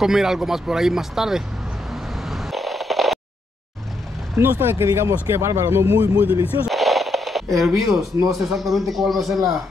comer algo más por ahí más tarde. No está que digamos que bárbaro, no muy muy delicioso. Hervidos, no sé exactamente cuál va a ser la...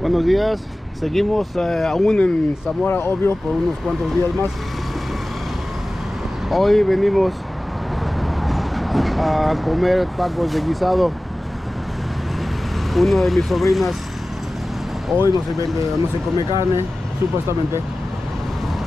Buenos días, seguimos eh, aún en Zamora, obvio, por unos cuantos días más. Hoy venimos a comer tacos de guisado. Una de mis sobrinas hoy no se vende, no se come carne, supuestamente.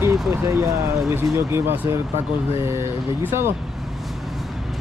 Y pues ella decidió que iba a hacer tacos de, guisado.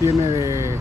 Tiene de,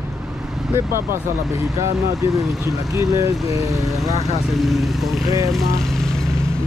papas a la mexicana, tiene de chilaquiles, de rajas con crema,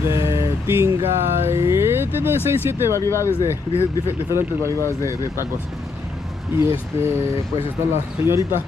de tinga, y tiene 6-7 variedades de, dif- dif- diferentes variedades de, de tacos. Y este, pues está la señorita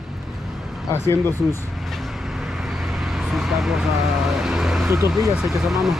haciendo sus, sus tacos a sus tortillas hechas a mano.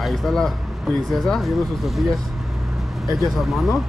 Ahí está la princesa haciendo sus tortillas hechas a mano.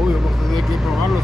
Uy, vamos a tener que probarlos.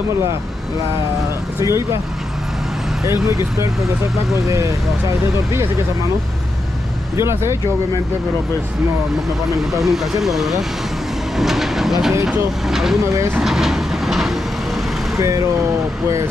Veremos, la, la señorita es muy experta de hacer tacos de, o sea, de tortillas y que a mano. Yo las he hecho, obviamente, pero pues no, me van a encontrar nunca haciendo, verdad. Las he hecho alguna vez, pero pues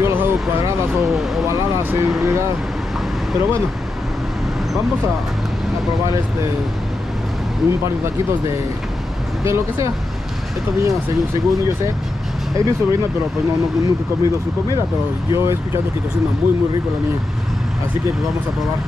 yo las hago cuadradas o ovaladas en realidad. Pero bueno, vamos a, probar este un par de taquitos de, de lo que sea. Esta niña, según, según yo sé, es mi sobrina, pero pues no, nunca he comido su comida, pero yo he escuchado que cocina muy muy rico la niña. Así que pues, vamos a probar.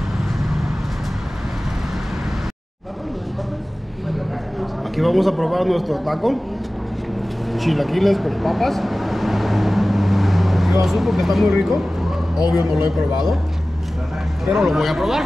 Aquí vamos a probar nuestro taco. Chilaquiles con papas. Yo asumo que está muy rico. Obvio no lo he probado. Pero lo voy a probar.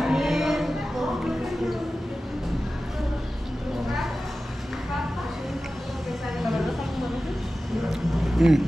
Mm.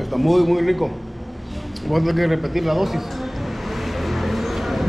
Está muy, muy rico. Voy a tener que repetir la dosis.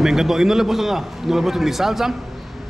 Me encantó. Y no le he puesto nada. No le he puesto ni salsa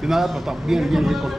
ni nada, pero está bien, bien rico.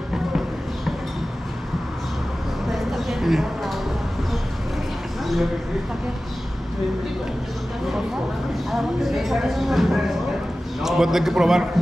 Voy a tener que probar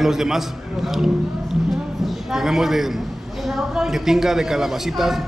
los demás. Tenemos de, de tinga, de calabacitas,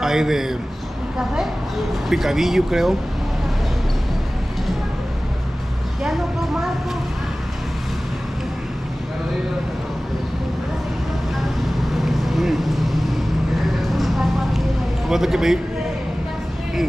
hay de picadillo, creo. Ya no. Voy a que pedir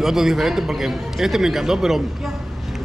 otro diferente porque este me encantó, pero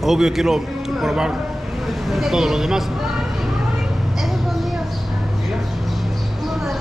obvio quiero probar todos los demás. Esos son míos. Uno de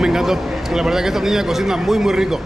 Me encantó. La verdad que esta niña cocina muy, muy rico.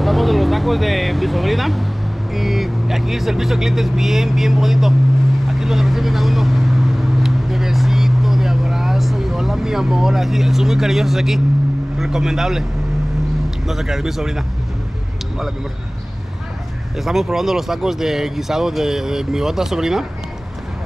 Estamos en los tacos de mi sobrina y aquí el servicio al cliente es bien, bien bonito. Aquí los reciben a uno de besito, de abrazo y hola mi amor, así, son muy cariñosos aquí. Recomendable. No qué es mi sobrina. Hola mi amor. Estamos probando los tacos de guisado de mi otra sobrina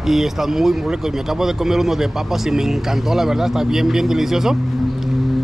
y están muy, muy ricos. Me acabo de comer uno de papas y me encantó, la verdad, está bien, bien delicioso.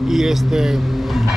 Y este,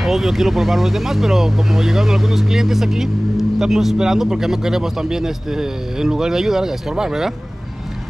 obvio quiero probar los demás, pero como llegaron algunos clientes aquí, estamos esperando porque no queremos también, este, en lugar de ayudar, a estorbar, ¿verdad?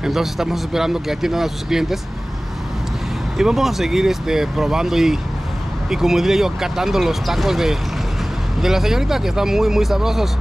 Entonces estamos esperando que atiendan a sus clientes y vamos a seguir este, probando y, y como diría yo, catando los tacos de, de la señorita que están muy, muy sabrosos.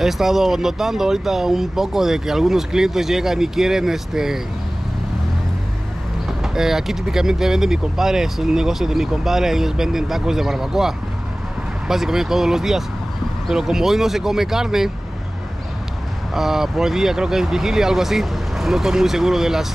He estado notando ahorita un poco de que algunos clientes llegan y quieren este eh, aquí típicamente vende mi compadre, es el negocio de mi compadre, ellos venden tacos de barbacoa, básicamente todos los días. Pero como hoy no se come carne, ah, por día creo que es vigilia, algo así, no estoy muy seguro de las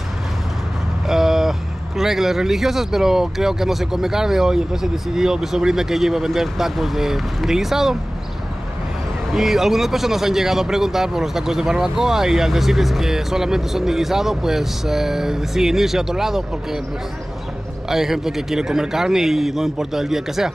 ah, reglas religiosas, pero creo que no se come carne hoy, entonces decidió mi sobrina que ella iba a vender tacos de guisado. Y algunas personas han llegado a preguntar por los tacos de barbacoa y al decirles que solamente son de guisado, pues eh, deciden irse a otro lado porque pues, hay gente que quiere comer carne y no importa el día que sea.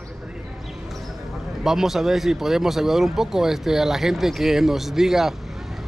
Vamos a ver si podemos ayudar un poco este, a la gente que nos diga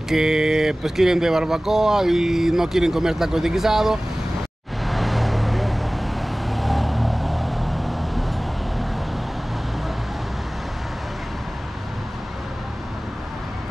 que pues quieren de barbacoa y no quieren comer tacos de guisado.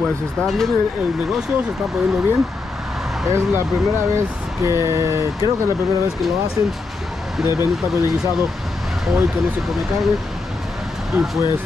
Pues está bien el, negocio, se está poniendo bien. Es la primera vez que, creo que es la primera vez que lo hacen de vender tacos de guisado hoy que no se come carne. Y pues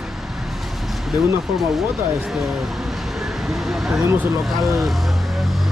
de una forma u otra este, tenemos el local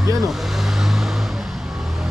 lleno.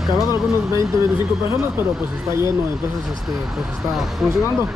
Cabrón algunos 20, 25 personas, pero pues está lleno, entonces este, pues está funcionando.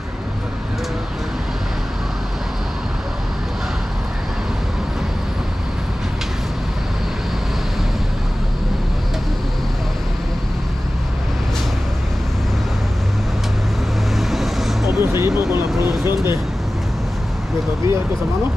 Obvio seguimos con la producción de, de tortillas a mano.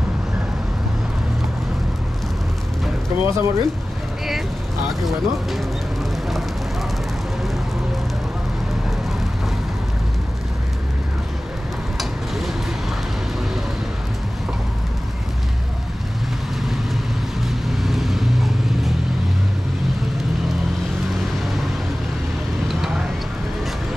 ¿Cómo vas, amor? ¿Bien? Bien. Ah, qué bueno.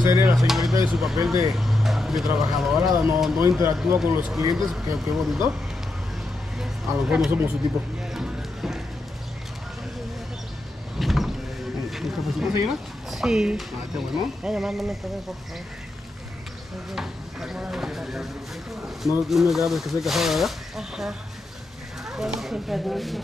Muy seria la señorita de su papel de, de trabajadora, no, no interactúa con los clientes, qué, qué bonito. A lo mejor no somos su tipo. ¿Un cafecito, señora? Sí. Ah, qué bueno. Ay, además no me tomes, por favor. No, no me grabes que soy casada, ¿verdad? Ajá. Tengo siempre dulce.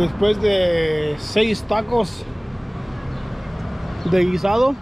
Después de seis tacos de guisado,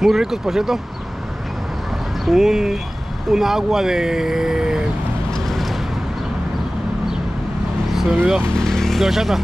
muy ricos por cierto, un, un agua de... Se olvidó, de horchata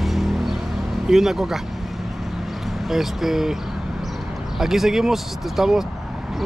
y una coca. Este, aquí seguimos, estamos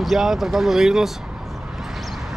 ya tratando de irnos.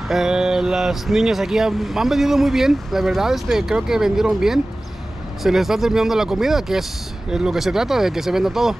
Eh, las niñas aquí han, vendido muy bien, la verdad, este, creo que vendieron bien. Se les está terminando la comida, que es lo que se trata, de que se venda todo.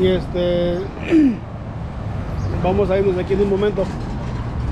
Y este, vamos a irnos de aquí en un momento.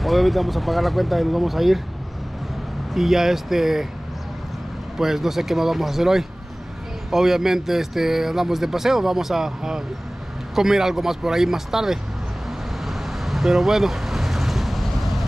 Obviamente vamos a pagar la cuenta y nos vamos a ir. Y ya este, pues no sé qué más vamos a hacer hoy. Obviamente este, andamos de paseo, vamos a, a comer algo más por ahí más tarde. Pero bueno,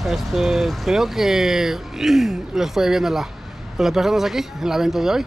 este, creo que les fue bien a, la, a las personas aquí en la venta de hoy.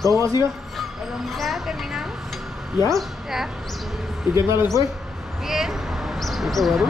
¿Cómo vas, hija? Ya terminamos. ¿Ya? Ya. ¿Y qué tal les fue? Bien. Bueno.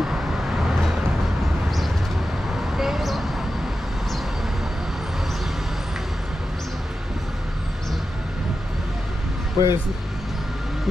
Pues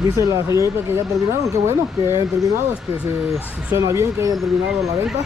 dice la señorita que ya terminaron, qué bueno que hayan terminado, este, se, se suena bien que hayan terminado la venta.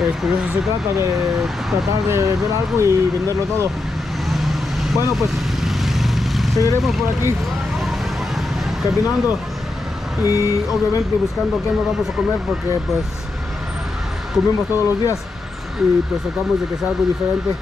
Este, de eso se trata, de tratar de vender algo y venderlo todo. Bueno, pues seguiremos por aquí caminando y obviamente buscando qué nos vamos a comer porque pues comemos todos los días y pues tratamos de que sea algo diferente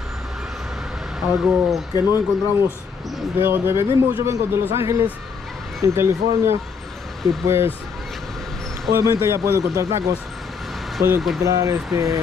algo que no encontramos de donde venimos. Yo vengo de Los Ángeles, en California, y pues obviamente ya puedo encontrar tacos, puedo encontrar este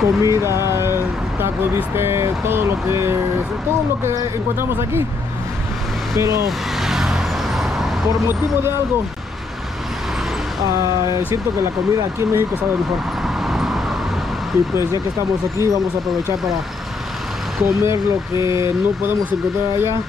comida, tacos, viste, todo lo que todo lo que encontramos aquí. Pero por motivo de algo. Ah, siento que la comida aquí en México sabe mejor. Y pues ya que estamos aquí vamos a aprovechar para comer lo que no podemos encontrar allá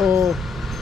o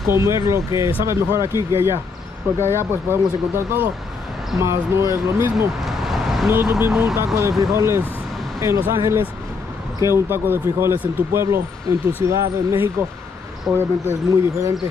comer lo que sabe mejor aquí que allá. Porque allá pues podemos encontrar todo más no es lo mismo. No es lo mismo un taco de frijoles en Los Ángeles que un taco de frijoles en tu pueblo en tu ciudad en México. Obviamente es muy diferente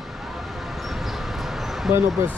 bueno pues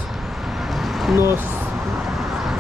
nos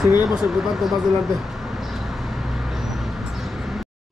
seguiremos en contacto más adelante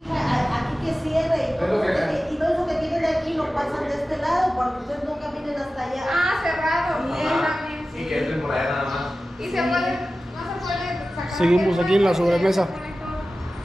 Aquí que cierre y todo, eso que, y todo eso que tienen aquí lo pasan de este lado para que ustedes no caminen hasta allá. Ah, cerrado. Bien. también, sí. Y que entren por allá nada más. Y se puede, no se puede sacar. Seguimos aquí en la sobremesa.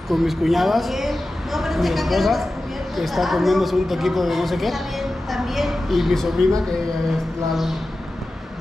con mis cuñadas También. No, pero mi este esposa, que está Ah, comiéndose un taquito de no sé qué. También, también. y mi sobrina que es la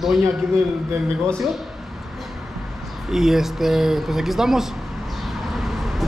doña aquí del, del negocio. Y este pues aquí estamos.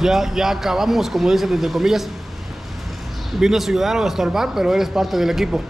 Ya, ya acabamos como dicen entre comillas. Vino a ayudar o a estorbar pero eres parte del equipo.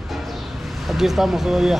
Aquí estamos todavía.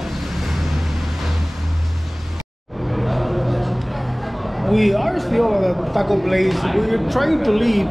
We are still at a taco place. We're trying to leave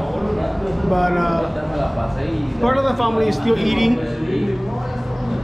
but uh, part of the family is still eating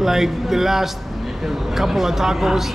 like the last couple of tacos.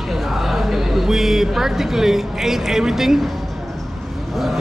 We practically ate everything.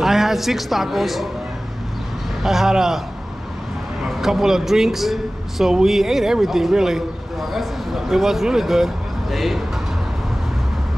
I had six tacos. I had a couple of drinks. So we ate everything really. It was really good.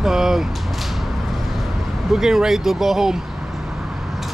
Uh, we're getting ready to go home.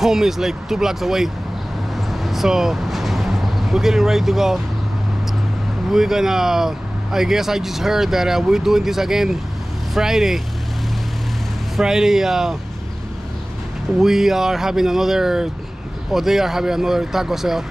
Home is like two blocks away. So we're getting ready to go. We're gonna I guess I just heard that uh, we're doing this again Friday. Friday, uh, we are having another, or they are having another taco sale.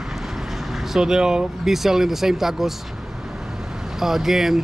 So they'll be selling the same tacos again.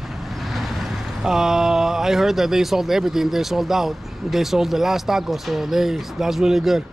Uh, I heard that they sold everything. They sold out. They sold the last taco, so they that's really good.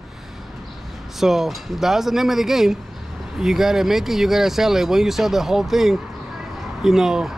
So that's the name of the game. You gotta make it. You gotta sell it. When you sell the whole thing, you know,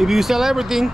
if you sell everything,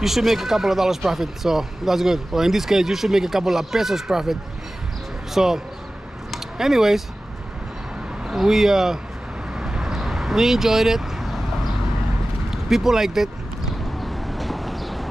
you should make a couple of dollars profit. So that's good. Or in this case, you should make a couple of pesos profit. So, anyways, we uh, we enjoyed it. People liked it.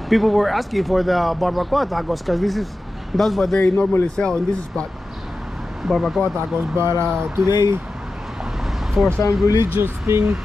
People were asking for the barbacoa tacos because this is that's what they normally sell in this spot, barbacoa tacos. But uh, today, for some religious thing,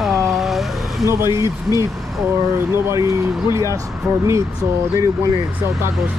uh, nobody eats meat or nobody really asks for meat, so they didn't want to sell tacos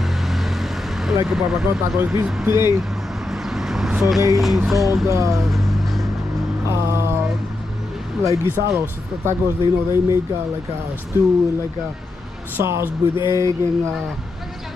like the barbacoa tacos today. So they sold uh, uh, like guisados, the tacos. You know, they make uh, like a stew and like a sauce with egg and uh,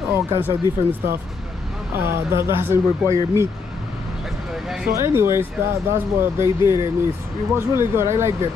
all kinds of different stuff that doesn't require meat. So, anyways, that, that's what they did, and it was really good. I liked it.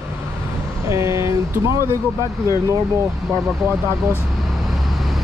And tomorrow they go back to their normal barbacoa tacos.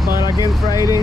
But again, Friday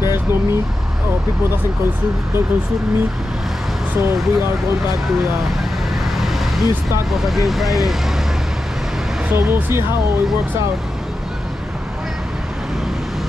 there's no meat, or people doesn't consume don't consume meat. So we are going back to uh, these tacos again Friday. So we'll see how it works out.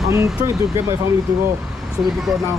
I'm trying to get my family to go, so we can go now.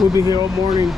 We'll be here all morning.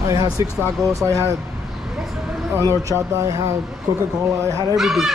I had six tacos. I had an horchata. I had Coca-Cola. I had everything.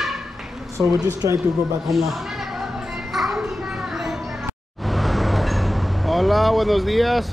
So we're just trying to go back home now. Hola, buenos días.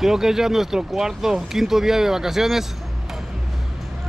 Creo que es ya nuestro cuarto, quinto día de vacaciones.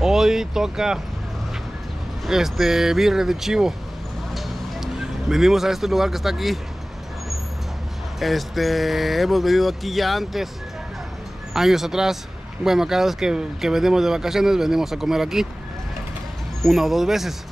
Hoy toca este birre de chivo. Venimos a este lugar que está aquí. Este, hemos venido aquí ya antes, años atrás. Bueno, cada vez que, que venimos de vacaciones, venimos a comer aquí. Una o dos veces.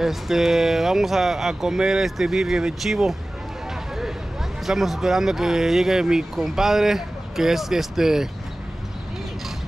Este, vamos a, comer este birria de chivo. Estamos esperando que llegue mi compadre, que es este,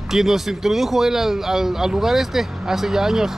quien nos introdujo él al lugar este hace ya años.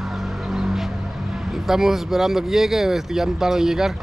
Estamos esperando que llegue, este, ya no tarda en llegar.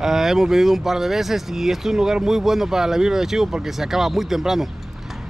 Ah, hemos venido un par de veces y este es un lugar muy bueno para la birria de chivo porque se acaba muy temprano.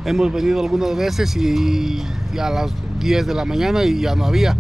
Hemos venido algunas veces y, a las 10 de la mañana y ya no había.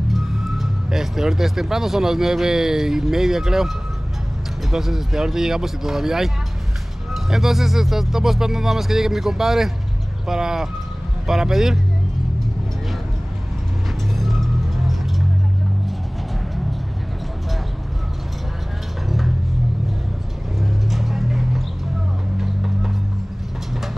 Este, ahorita es temprano, son las 9 y media creo. Entonces este, ahorita llegamos y todavía hay. Entonces este, estamos esperando nada más que llegue mi compadre para, para pedir.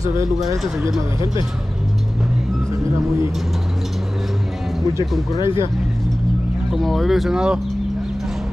Se ve el lugar este se llena de gente. Se mira muy mucha concurrencia. Como he mencionado,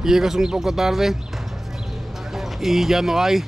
llegas un poco tarde y ya no hay.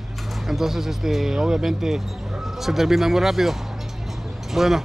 Entonces este obviamente se termina muy rápido. Bueno,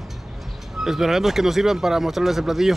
esperaremos que nos sirvan para mostrarles el platillo.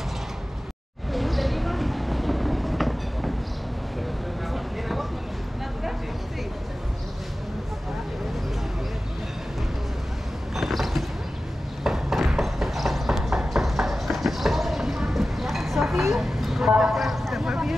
Sofía.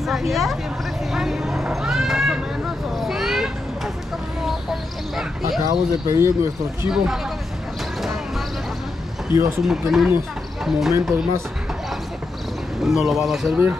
Sofía. Sí, así como con invertir. Acabamos de pedir nuestro chivo. Y yo asumo que en unos momentos más nos lo van a servir.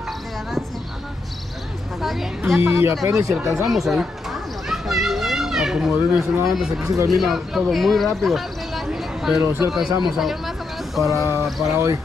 Y apenas si alcanzamos ahí. Ah, Como he mencionado antes, aquí se termina todo muy rápido. Pero si alcanzamos a- para, para hoy.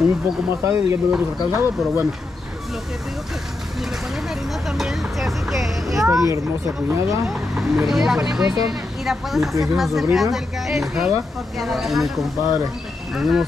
Un poco más tarde ya no hemos alcanzado, pero bueno. Lo que digo que si le pones harina también se hace que Esta es mi hermosa cuñada, mi hermosa esposa, Y la puedes mi hacer preciosa más sobrina, mi hijada Porque a la y mi compadre. Venimos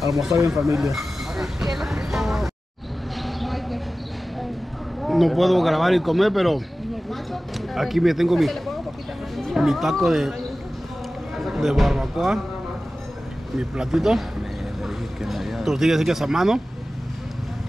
a almorzar en familia. No puedo grabar y comer, pero aquí me tengo mi, mi taco de, de barbacoa, mi platito, tortillas hechas a mano.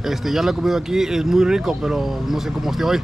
Este, ya lo he comido aquí, es muy rico, pero no sé cómo esté hoy.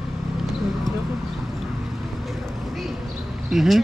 Ujú.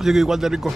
Así que igual de rico.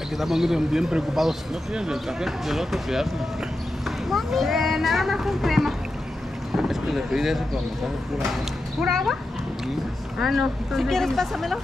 Aquí estamos bien, bien preocupados. ¿No tienes el café del otro que hacen? Eh, nada más crema. Es que le pedí de para mostrar pura agua. ¿Pura agua? Ah, no. Si quieres, pásamelo.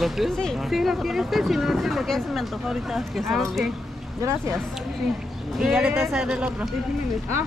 ¿Lo quieres? Sí. Sí, lo quieres este, si no se lo Porque ya quieres. se me antojó ahorita que se Ah, lo. Gracias. Sí. Y ya le traes a él el otro. Ah.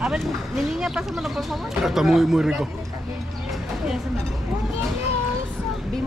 A ver, mi niña, pásamelo por favor. Está muy, muy rico.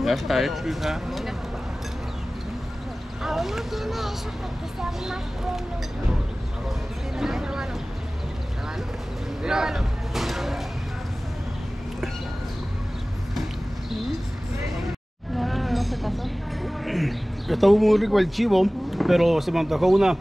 Ya está hecho, hija. Aún no tiene eso porque sea más bueno. Pruébalo. Muy rico el chivo, pero se me antojó una,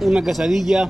una quesadilla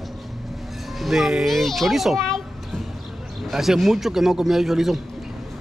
de chorizo. Hace mucho que no comía chorizo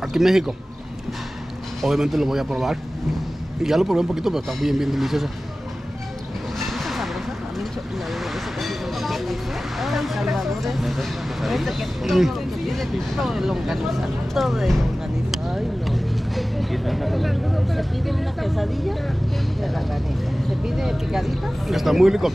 aquí en México. Obviamente lo voy a probar. Ya lo probé un poquito, pero está bien, bien delicioso. Se pide una. Se pide picaditas. Está muy rico.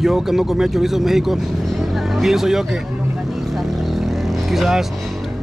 Yo que no comía chorizo en México, pienso yo que quizás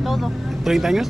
Todo. 30 años,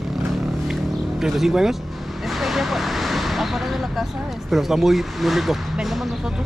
35 años, Este afuera de la casa. Pero está muy, muy rico. Vendemos nosotros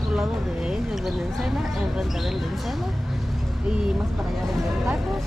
otro lado de ellos del encena, enfrente del encena y más para allá venden tacos.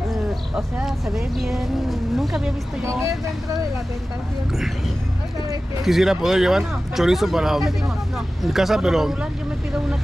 Eh, o sea, se ve bien, nunca había visto yo. Dentro de la tentación. De Quisiera poder llevar No, pero chorizo no, para no. mi casa, Por lo pero regular, yo me pido una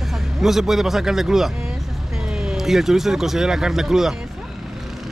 no se puede pasar carne cruda. Es este. Y el chorizo se considera carne cruda.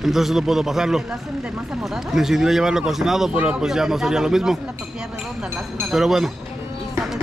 Entonces no puedo pasarlo. que la hacen de masa morada. Decidiría llevarlo cocinado, pero pues ya no sería lo mismo. La la la Pero bueno,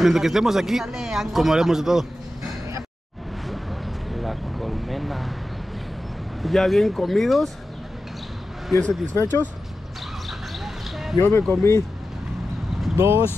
Mientras que estemos aquí, comeremos de todo. La colmena. Ya bien comidos, bien satisfechos. Yo me comí dos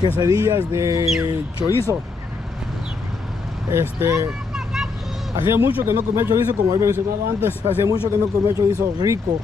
quesadillas de chorizo. Este, hacía mucho que no comía chorizo, como he mencionado antes. Hacía mucho que no comía chorizo rico,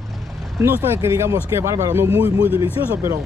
no está que digamos que bárbaro, no muy, muy delicioso, pero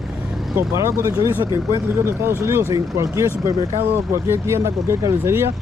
comparado con el chorizo que encuentro yo en Estados Unidos, en cualquier supermercado, cualquier tienda, cualquier carnicería,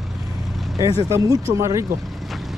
ese está mucho más rico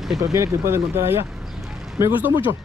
que cualquiera que pueda encontrar allá. Me gustó mucho.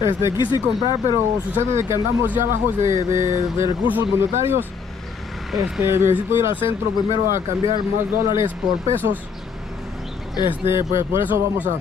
Este, quise comprar, pero sucede de que andamos ya bajos de, recursos monetarios. Este, necesito ir al centro primero a cambiar más dólares por pesos. Este, pues por eso vamos a,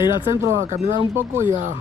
ir al centro a caminar un poco y a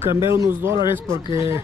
cambiar unos dólares porque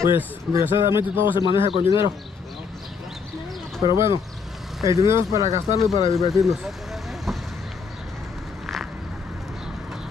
pues desgraciadamente todo se maneja con dinero. Pero bueno, el dinero es para gastarlo y para divertirnos.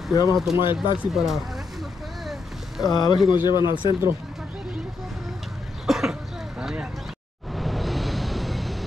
Y vamos a tomar el taxi para a ver si nos llevan al centro.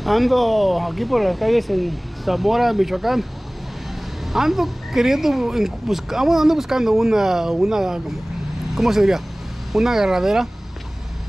Ando aquí por las calles en Zamora, Michoacán. Ando queriendo buscar, ando buscando una, una, ¿cómo se diría? Una agarradera,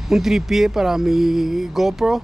un tripié para mi GoPro,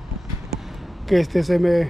que este se me,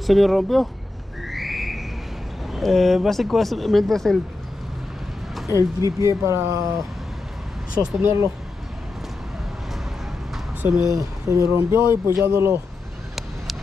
se me rompió. Eh, básicamente es el, el tripié para sostenerlo. Se me, se me rompió y pues ya no lo,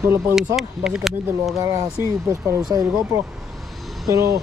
no lo puedo usar. Básicamente lo agarras así pues para usar el GoPro. Pero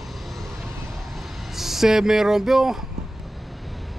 se me rompió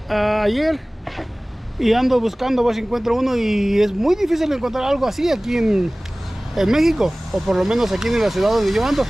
ah, ayer y ando buscando a ver si encuentro uno y es muy difícil encontrar algo así aquí en, en México o por lo menos aquí en la ciudad donde yo ando.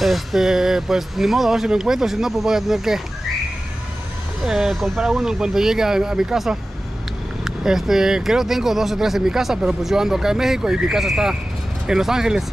Este, pues ni modo, a ver si lo encuentro, si no pues voy a tener que eh, comprar uno en cuanto llegue a, mi casa. Este, creo tengo dos o tres en mi casa, pero pues yo ando acá en México y mi casa está en Los Ángeles.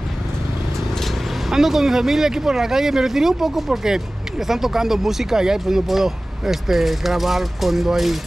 Ando con mi familia aquí por la calle, me retiré un poco porque están tocando música y ahí pues no puedo este, grabar cuando hay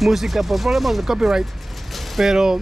música por problemas de copyright. Pero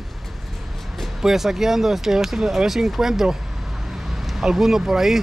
pues aquí ando este, a, ver si, a ver si encuentro alguno por ahí.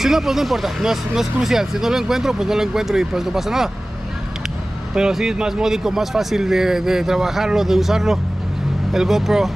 Si no, pues no importa, no es, no es crucial. Si no lo encuentro, pues no lo encuentro y pues no pasa nada. Pero sí es más módico, más fácil de, de trabajarlo, de usarlo. El GoPro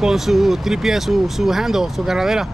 con su tripié, su, su handle, su carradera.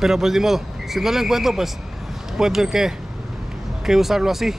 Pero pues ni modo, si no lo encuentro, pues puedo tener que, que usarlo así.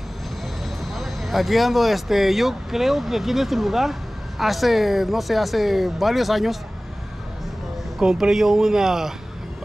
Aquí ando, este, yo creo que aquí en este lugar, hace, no sé, hace varios años, compré yo una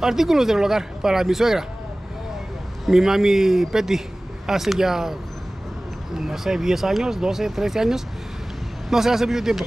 artículos del hogar para mi suegra, mi mami Petty, hace ya, no sé, 10 años, 12, 13 años, no sé, hace mucho tiempo.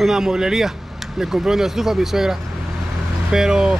Una mueblería, le compré una estufa a mi suegra, pero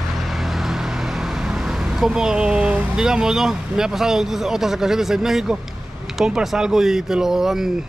como digamos, ¿no? Me ha pasado en otras ocasiones en México, compras algo y te lo dan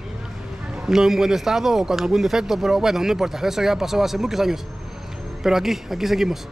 no en buen estado o con algún defecto, pero bueno, no importa, eso ya pasó hace muchos años. Pero aquí, aquí seguimos.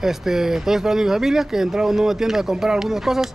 Este, estoy esperando a mi familia que entraron a una tienda a comprar algunas cosas,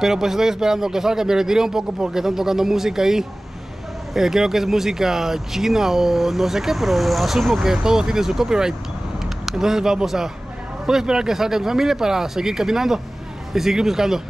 pero pues estoy esperando que salga. Me retiré un poco porque están tocando música ahí. Eh, creo que es música china o no sé qué, pero asumo que todos tienen su copyright. Entonces vamos a, a esperar que salga mi familia para seguir caminando y seguir buscando.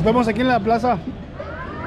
Estamos aquí en la plaza,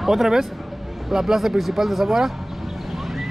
otra vez, la plaza principal de Zamora.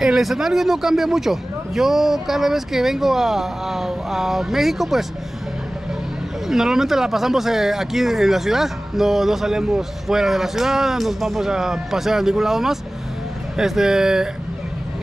El escenario no cambia mucho. Yo cada vez que vengo a, México, pues normalmente la pasamos eh, aquí en la ciudad. No, no salimos fuera de la ciudad, nos vamos a pasear a ningún lado más. Este,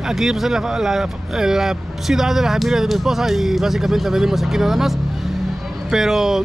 aquí pues, es la, la- la ciudad de la familia de mi esposa y básicamente venimos aquí nada más. Pero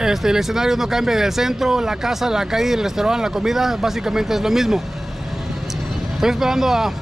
este, el escenario no cambia del centro, la casa, la calle, el restaurante, la comida, básicamente es lo mismo. Estoy esperando a,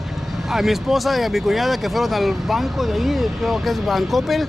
mi esposa y a mi cuñada que fueron al banco de ahí, creo que es Bancopel.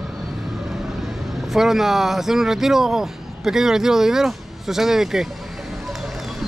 Fueron a hacer un retiro, pequeño retiro de dinero. Sucede de que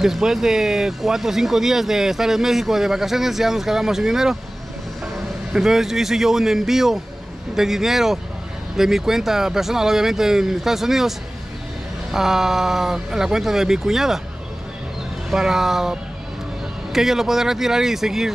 después de cuatro o cinco días de estar en México de vacaciones ya nos quedamos sin dinero. Entonces hice yo un envío de dinero de mi cuenta personal, obviamente en Estados Unidos, a la cuenta de mi cuñada para que ella lo pueda retirar y seguir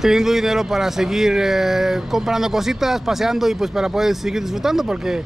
teniendo dinero para seguir eh, comprando cositas, paseando y pues para poder seguir disfrutando porque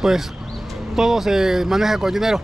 pues todo se maneja con dinero.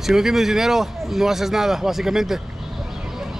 Si no tienes dinero no haces nada básicamente.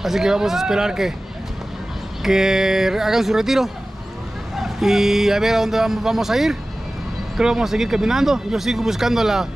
Así que vamos a esperar que, que hagan su retiro y a ver a dónde vamos, a ir. Creo que vamos a seguir caminando. Yo sigo buscando la,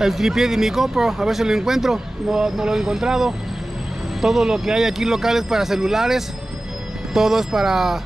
el tripié de mi GoPro, a ver si lo encuentro, no, no lo he encontrado. Todo lo que hay aquí local es para celulares, todo es para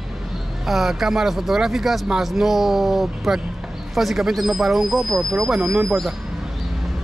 ah, cámaras fotográficas, más no, básicamente no para un GoPro, pero bueno, no importa.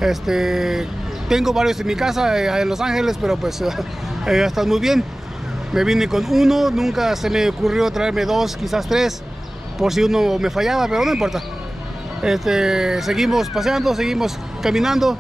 Este, tengo varios en mi casa eh, en Los Ángeles, pero pues eh, están muy bien. Me vine con uno, nunca se me ocurrió traerme dos, quizás tres, por si uno me fallaba, pero no importa. Este, seguimos paseando, seguimos caminando.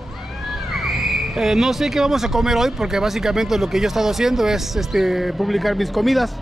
Eh, no sé qué vamos a comer hoy, porque básicamente lo que yo he estado haciendo es este, publicar mis comidas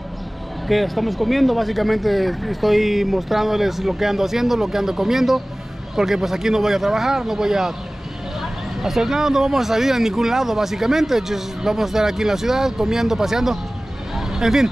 que estamos comiendo. Básicamente estoy mostrándoles lo que ando haciendo, lo que ando comiendo, porque pues aquí no voy a trabajar, no voy a hacer nada, no vamos a salir a ningún lado básicamente. vamos a estar aquí en la ciudad comiendo, paseando. En fin,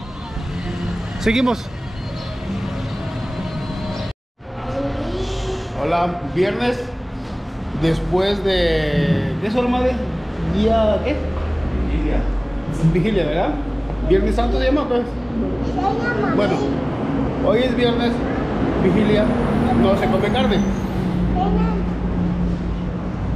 seguimos. Hola, viernes después de... ¿Qué es hora madre? ¿Día qué? Vigilia. Vigilia, ¿verdad? Viernes Santo se llama, pues. Bueno, hoy es viernes, vigilia, no se come carne.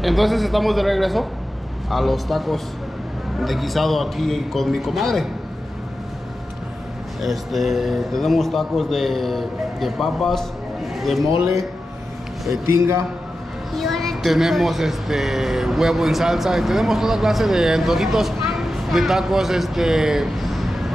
Entonces estamos de regreso a los tacos de guisado aquí con mi comadre. Este, tenemos tacos de, de papas, de mole, de tinga, tenemos este huevo en salsa y tenemos toda clase de antojitos de tacos este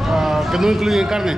ah, que no incluyen carne.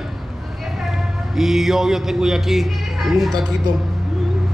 Y yo, yo tengo ya aquí un taquito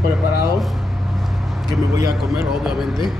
preparado que me voy a comer obviamente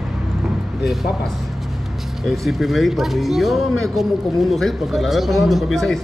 de papas. El sí primerito. Y yo me como como unos seis porque la vez pasada me comí seis.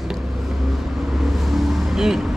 Mm.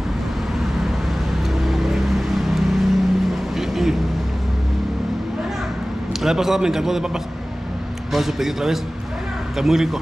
La vez pasada me encantó de papas. Por eso pedí otra vez. Está muy rico.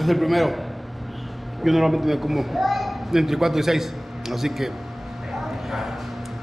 Es el primero. Yo normalmente me como entre 4 y 6. Así que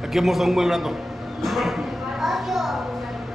aquí hemos estado un buen rato.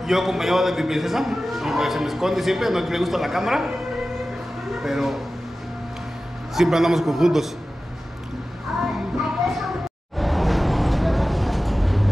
Yo acompañado de mi princesa, aunque se me esconde siempre, no le gusta la cámara, pero siempre andamos conjuntos.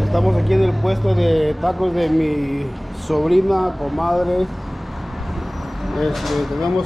Estamos aquí en el puesto de tacos de mi sobrina, comadre. Este, tenemos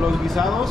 los guisados.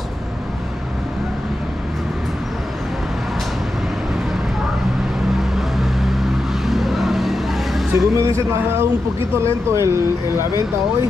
Según me dicen, ha dado un poquito lento el, la venta hoy,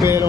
pero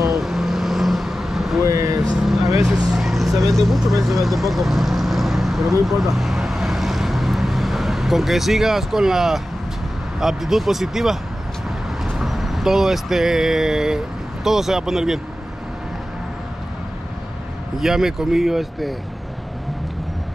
pues a veces se vende mucho, a veces se vende poco, pero no importa. Con que sigas con la actitud positiva, todo este, todo se va a poner bien. Ya me comí yo este,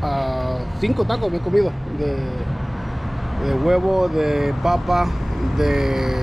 ah, cinco tacos me he comido de, de huevo, de papa, de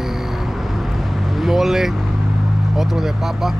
mole, otro de papa.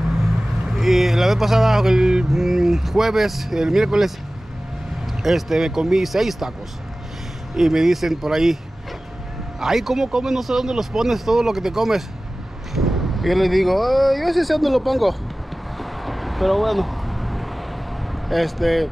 Y la vez pasada, el mm, jueves, el miércoles, este, me comí seis tacos. Y me dicen por ahí, ay, ¿cómo comes? No sé dónde los pones, todo lo que te comes. Y yo les digo, "Ay, yo sí sé dónde lo pongo. Pero bueno, este,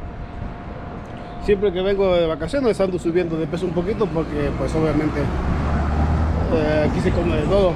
siempre que vengo de vacaciones ando subiendo de peso un poquito porque pues obviamente eh, aquí se come de todo.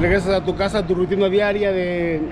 Regresas a tu casa, tu rutina diaria de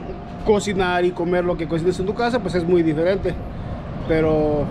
cocinar y comer lo que cocines en tu casa, pues es muy diferente. Pero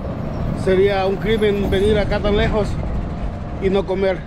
sería un crimen venir acá tan lejos y no comer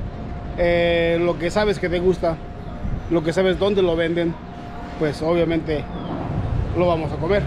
eh, lo que sabes que te gusta, lo que sabes dónde lo venden, pues obviamente lo vamos a comer.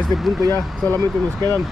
Este punto ya solamente nos quedan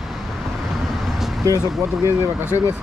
tres o cuatro días de vacaciones.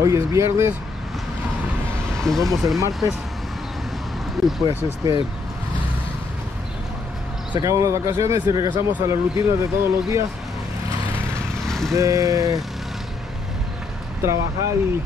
Hoy es viernes, nos vemos el martes y pues este se acaban las vacaciones y regresamos a la rutina de todos los días de trabajar y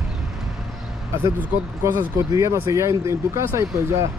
hacer tus co- cosas cotidianas allá en, en tu casa y pues ya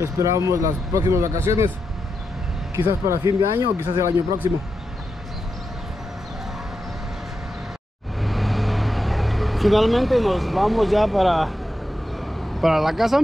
esperamos las próximas vacaciones, quizás para fin de año o quizás el año próximo. Finalmente nos vamos ya para, para la casa.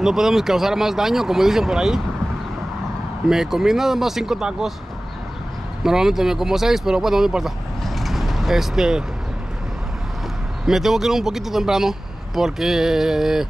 No podemos causar más daño, como dicen por ahí. Me comí nada más cinco tacos. Normalmente me como seis, pero bueno, no importa. Este, me tengo que ir un poquito temprano porque,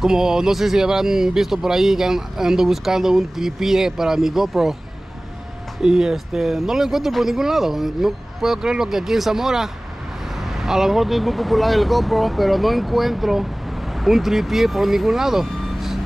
como no sé si habrán visto por ahí, ando buscando un tripié para mi GoPro y este, no lo encuentro por ningún lado. No puedo creerlo que aquí en Zamora, a lo mejor es muy popular el GoPro, pero no encuentro un tripié por ningún lado.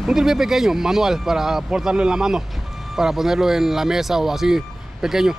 Un tripié pequeño, manual, para portarlo en la mano, para ponerlo en la mesa o así, pequeño.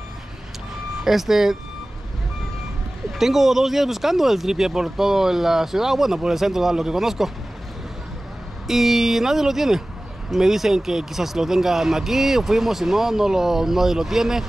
Este, tengo dos días buscando el tripié por toda la ciudad, bueno, por el centro, lo que conozco. Y nadie lo tiene. Me dicen que quizás lo tengan aquí, fuimos y no, no lo, nadie lo tiene,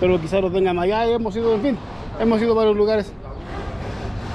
pero quizás lo tengan allá. hemos ido, en fin, hemos ido a varios lugares.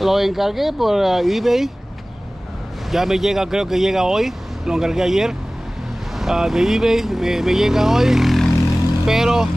Lo encargué por uh, eBay. Ya me llega, creo que llega hoy. Lo encargué ayer ah, de eBay. Me, llega hoy. Pero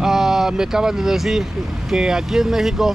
ah, me acaban de decir que aquí en México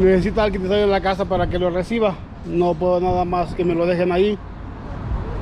necesita alguien que esté en la casa para que lo reciba. No puedo nada más que me lo dejen ahí.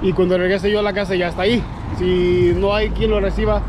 Y cuando regrese yo a la casa ya está ahí. Si no hay quien lo reciba,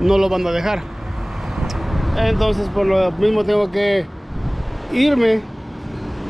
no lo van a dejar. Entonces por lo mismo tengo que irme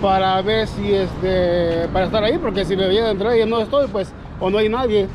para ver si este para estar ahí porque si me llega a entrar y no estoy pues o no hay nadie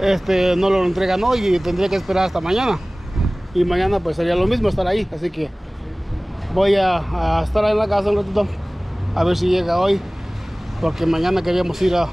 este no lo entregan hoy y tendría que esperar hasta mañana y mañana pues sería lo mismo estar ahí así que voy a, a estar en la casa un ratito a ver si llega hoy porque mañana queríamos ir a,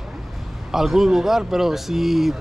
a algún lugar pero si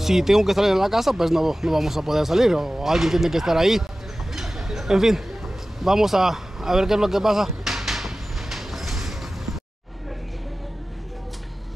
si tengo que estar en la casa pues no, no vamos a poder salir o alguien tiene que estar ahí en fin vamos a, a ver qué es lo que pasa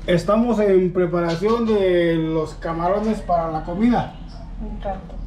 Estamos en preparación de los camarones para la comida.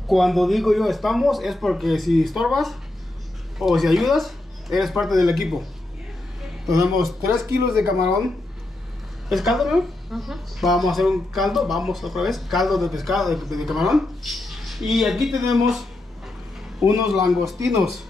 Cuando digo yo estamos es porque si estorbas o si ayudas, eres parte del equipo. Tenemos 3 kilos de camarón. ¿Es caldo, no? Vamos a hacer un caldo, vamos otra vez, caldo de pescado, de, de camarón. Y aquí tenemos unos langostinos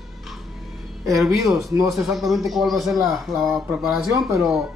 hervidos. No sé exactamente cuál va a ser la, la preparación, pero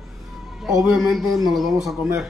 obviamente nos los vamos a comer.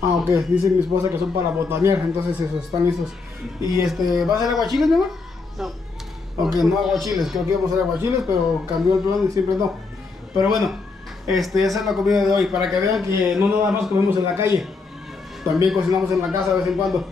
Ah, ok, dice mi esposa que son para botanear, entonces esos están listos. ¿Y este, va a ser aguachiles, mi amor? No. Ok, no aguachiles, creo que íbamos a hacer aguachiles, pero cambió el plan y siempre no. Pero bueno, este, esa es la comida de hoy, para que vean que no nada más comemos en la calle, también cocinamos en la casa de vez en cuando.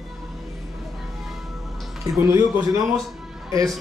Y cuando digo cocinamos, es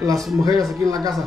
las mujeres aquí en la casa.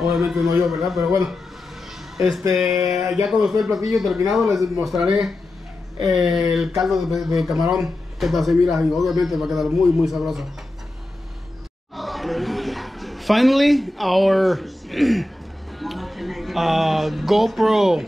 Obviamente no yo, ¿verdad? Pero bueno, este, ya cuando esté el platillo terminado les mostraré eh, el caldo de, camarón que se mira y obviamente va a quedar muy muy sabroso. Finally, our uh, GoPro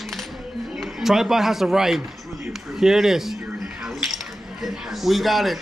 tripod has arrived. Here it is. We got it.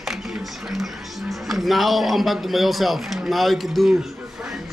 Now I'm back to my old self. Now I can do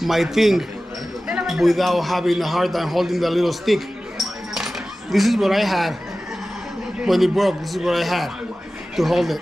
my thing without having a hard time holding the little stick. This is what I had when it broke. This is what I had to hold it.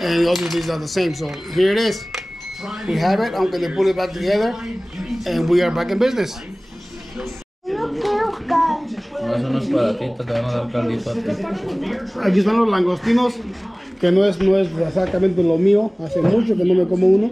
And obviously it's are the same. So here it is. We have it. I'm gonna put it back together and we are back in business. No quiero cal. No, eso no es para ti, te van a dar caldito a ti. Aquí están los langostinos, que no es, no es exactamente lo mío. Hace mucho que no me como uno,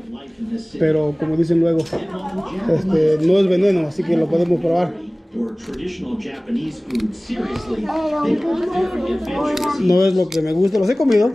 pero como dicen luego, este, no es veneno, así que lo podemos probar. or traditional Japanese food seriously. Pero ¿qué No es lo que me gusta, los he comido,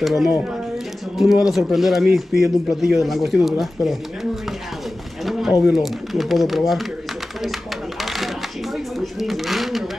pero no, no me van a sorprender a mí pidiendo un platillo de langostinos, ¿verdad? Pero obvio lo, lo puedo probar.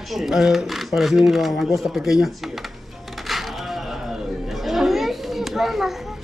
Eh, parecido a una langosta pequeña.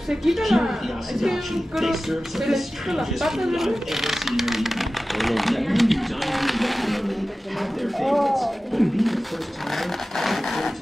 Se quita la. Es que creo se les quita las patas, ¿no?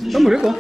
Está muy rico.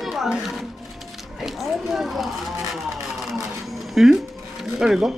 Está rico.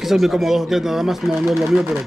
Quizás me como dos o tres nada más, no, no es lo mío, pero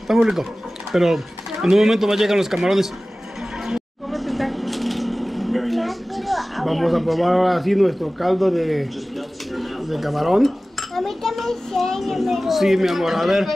está muy rico. Pero en un momento más llegan los camarones. Vamos a probar ahora sí nuestro caldo de, de camarón. A mí también. Sí, mi amor, a ver.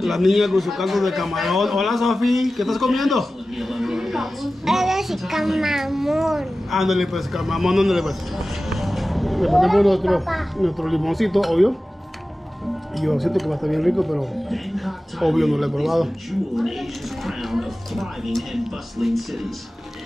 La niña con su caldo de camarón. Hola, Sofi, ¿qué estás comiendo? Eres y camamón. Ándale, pues, camamón, ándale, pues. Le ponemos nuestro, nuestro limoncito, obvio. Y yo siento que va a estar bien rico, pero obvio no lo he probado.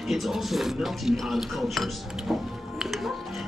It's also a melting pot of cultures.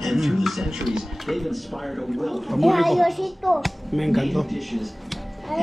And through the centuries, they've inspired a wealth Está of muy rico. Me encantó. dishes.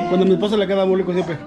Cuando a mi esposa le queda muy rico siempre.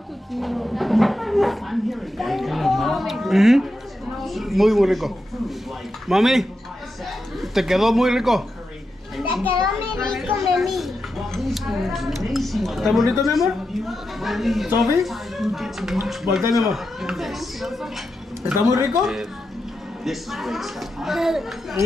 Ujú. Muy, muy rico. Mami, te quedó muy rico. Ya quedó. ¿Está rico, mi amor? ¿Sofi? Voltea, mi amor. ¿Está muy rico?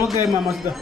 Ok, mamacita.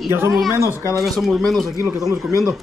Ya somos menos, cada vez somos menos aquí lo que estamos comiendo.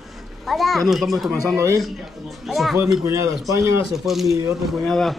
Ya nos estamos comenzando a ir. Se fue mi cuñada a España, se fue mi otra cuñada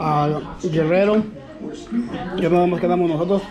a Guerrero. Ya nada más quedamos nosotros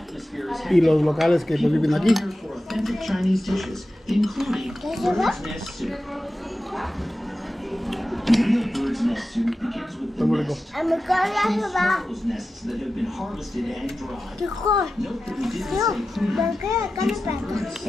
y los locales que pues, viven aquí.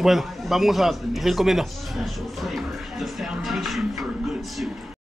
Bueno, vamos a seguir comiendo.